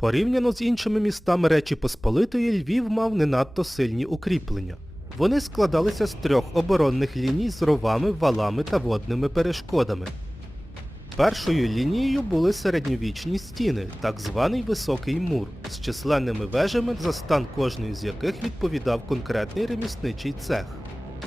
Порівняно з іншими містами Речі Посполитої, Львів мав не надто сильні укріплення. Вони складалися з трьох оборонних ліній з ровами, валами та водними перешкодами. Першою лінією були середньовічні стіни, так званий високий мур, з численними вежами, за стан кожної з яких відповідав конкретний ремісничий цех.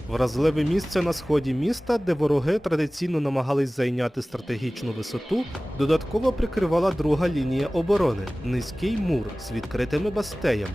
Вразливе місце на сході міста, де вороги традиційно намагались зайняти стратегічну висоту, додатково прикривала друга лінія оборони – низький мур з відкритими бастеями.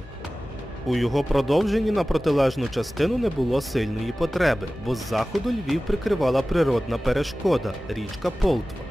У його продовженні на протилежну частину не було сильної потреби, бо з заходу Львів прикривала природна перешкода – річка Полтва.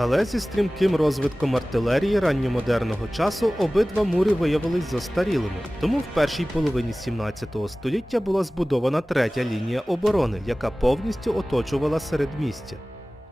Але зі стрімким розвитком артилерії ранньомодерного часу обидва мури виявились застарілими, тому в першій половині 17 століття була збудована третя лінія оборони, яка повністю оточувала середмістя.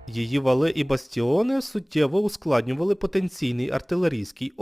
Її вали і бастіони суттєво ускладнювали потенційний артилерійський